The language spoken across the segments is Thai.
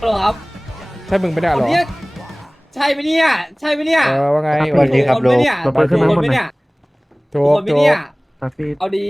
ฮัลโหลครับใช่มึงไม่ได้หรคนอเนี้ยใช่ไหมเนี่ย ใช่ไหมเนี่ยเออว่าไงสวัสดีครับนไหมเนี่ยลงเปิดขึ้นมาคนบนไหมหน่อย เนี่ยโจคกนไหมโจเนี่กย ครับพี่เอาดี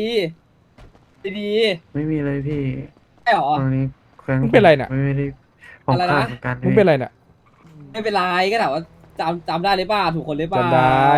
ดีไม่มีเลยพี่ๆใช่หรอ ตอนนี้แข้งมึงเป็นไรน่ะ ไม่ได้ผมอะไรนะ ขาดเหมือนกันมึงเป็นอะไรน่ะไม่เป็นไรก็ถามว่าจำจำได้หรือเปล่าถูกคนหรือเปล่า จำได้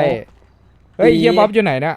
เฮ้ยดี เฮียบ๊อบอยู่ไหนเนี่ย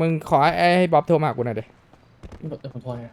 มึงขอให้ให้บ๊อบโทรมาหากูหน่อยดิเดี๋ยวผมโทรให้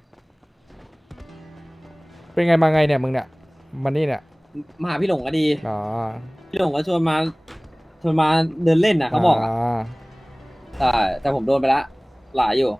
เป็นไงมาไงเนี่ยมึงเนี่ย มันนี่เนี่ยมาหาพี่หลงก็ดี อ๋อพี่หลงก็ชวนมาชวนมาเดินเล่นน่ะเขาบอกอะแต่แต่ผมโดนไปละ หลายอยู่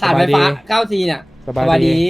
ขาดไฟฟ้าเก้าทีเนี่ยสสบายบายดีดี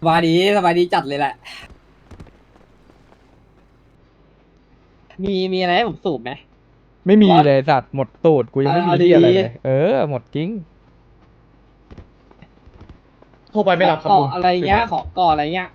สบายดีสบายดีจัดเลยแหละ มีมีอะไรให้ผมสูบไหมไม่มีเลยสัตว์หมดตูดกูยังไม่มีเอาที่อะไรดีเลยเออ หมดจริงโทรไปไม่รับครับเกาะลุงอะไรเงี้ยขอเกาะอะไรเงี้ย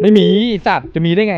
ไม่มีสัตว์จะมีได้ไง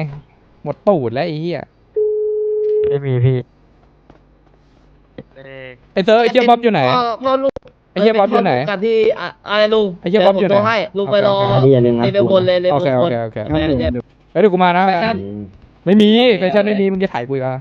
หมดตูดแล้วไอ้เหี้ยไม่มีพี่ไอ้เซอร์ไอ้เฮียบ๊อบอยู่ไหน พ่พ่อลุงไอ้เหี้ยบ๊อบอยู่ไหนกันที่อะอะไรลุงไอ้เหี้ยบ๊อบอยู่ไหน โทรให้ลุงไปรอโอเคเลเวลบนเลยเลเวโอลเคโอบน เคโอเคไม่ไม่ไม่เอ้ยเดี๋ยวกูมานะ ไม่มีแฟชั่นไม่มีมึงจะถ่ายกูอีกอะ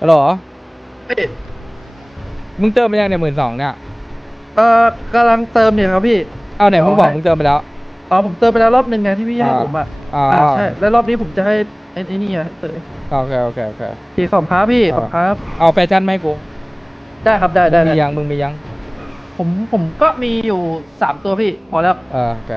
ฮัลโหลมึงเติมไปยังเนี่ยหมื่นสองเนี่ยเอ่อกำลังเติมเนี่ยครับพี่ เอาไหนมึงบอกเอาให้มึงเติมไปแล้ว อ๋อผมเติมไปแล้วรอบหนึ่งไงที่พี่ให้อ่าผมอะอ่าอ่า ใช่ แล้วรอบนี้ผมจะให้ไอ้ไอ้นี่อะเตยโอเคโอเคโอเค พี่ขอบครับพี่อ่าขอบครับเอาแฟชั่นมาให้กูได้ครับได้ได้มีได้ยังมึงมียังผมผมก็มีอยู่สามตัวพี่ พอแล้วเออโอเค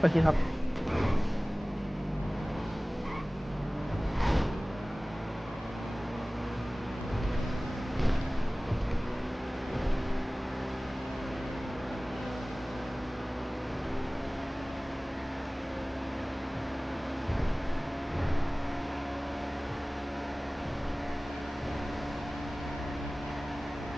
โอเคครับ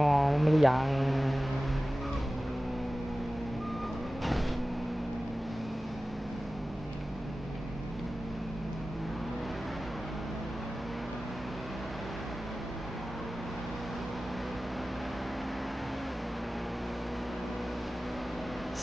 มองไม่ยัง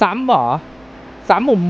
ซ้ำเหรอซ้ำผม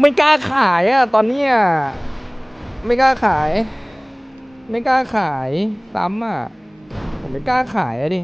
ไม่กล้าขายอะตอนนี้ไม่กล้าขาย ไม่กล้าขายซ้ำอะ ผมไม่กล้าขายอะดิ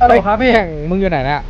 ฮัลโหลครับพี่แข่งมึงอยู่ไหนเนี่ย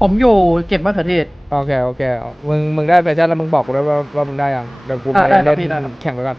ผมอยู่เก็บมะเขือเทศ โอเคโอเค มึงมึงได้แฟชั่นแล้วมึงบอกกูด้วยว่าว่ามึงได้ยังเดี๋ยวกูไปอะได้ครับเล่นพี่ได้ครับแข่งไปก่อน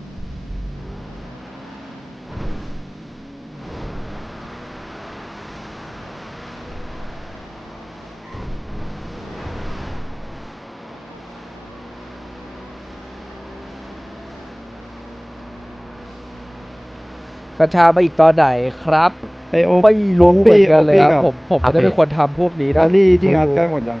กระชามาอีกตอนไหนครับไอโอไม่รู้เหมือนกันเลยครับโอผมผมไม่ได้เป็นคนทำพวกนี้ดานะรี่ที่งานใกล้หมดยัง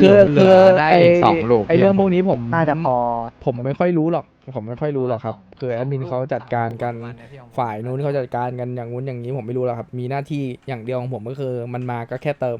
คือคือได้ไออีกสองลูกไอเรื่องพวกนี้ผมน่าจะพอผมไม่ค่อยรู้หรอก ผมไม่ค่อยรู้หรอกครับคือแอดมินเขาจัดการกันฝ่ายนู้นเขาจัดการกันอย่างนู้นอย่างนี้ผมไม่รู้หรอกครับ มีหน้าที่อย่างเดียวของผมก็คือ มันมาก็แค่เติม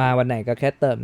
มาวันไหนก็แค่เติม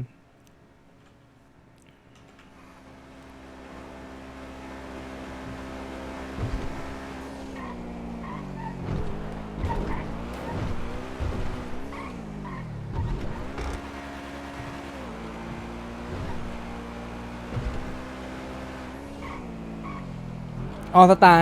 ออสตา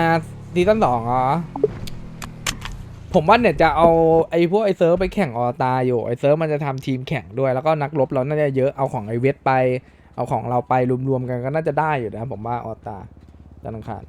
ซีซั่นสองอ๋อ ผมว่าเนี่ยจะเอาไอ้พวกไอ้เซิร์ฟไปแข่งออสตาอยู่ ไอ้เซิร์ฟมันจะทำทีมแข่งด้วย แล้วก็นักรบเราน่าจะเยอะ เอาของไอ้เวทไป เอาของเราไปรวมๆกันก็น่าจะได้อยู่นะ ผมว่าออสตาจันทร์อังคาร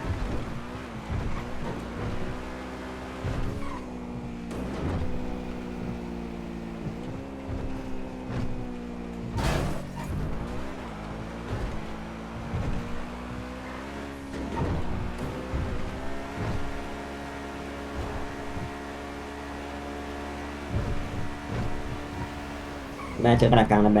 ได้เจอกระดาษกลางแล้วไป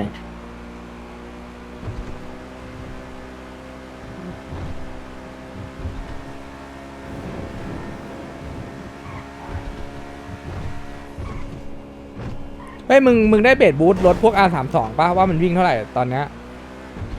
เฮ้ยมึงมึงได้เบสบูทรถพวก R32 ป่ะว่ามันวิ่งเท่าไหร่ตอนเนี้ย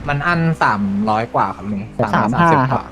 มันอันสามร้อยกว่าครับลุงสามห้าสิบคกรับว่า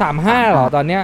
สามห้าเหรอตอนเนี้ย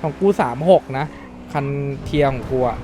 ของกูสามหกนะ คันเทียของกูอะ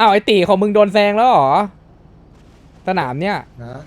อ้าวไอตีของมึงโดนแซงแล้วเหรอ สนามเนี้ยนะ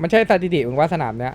มันใช่สถิติมึงว่าสนามเนี้ย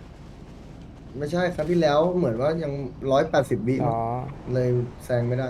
ไม่ใช่ครั้งที่แล้วเหมือนว่ายังร้อยแปดสิบวิอ๋อ เลยแซงไม่ได้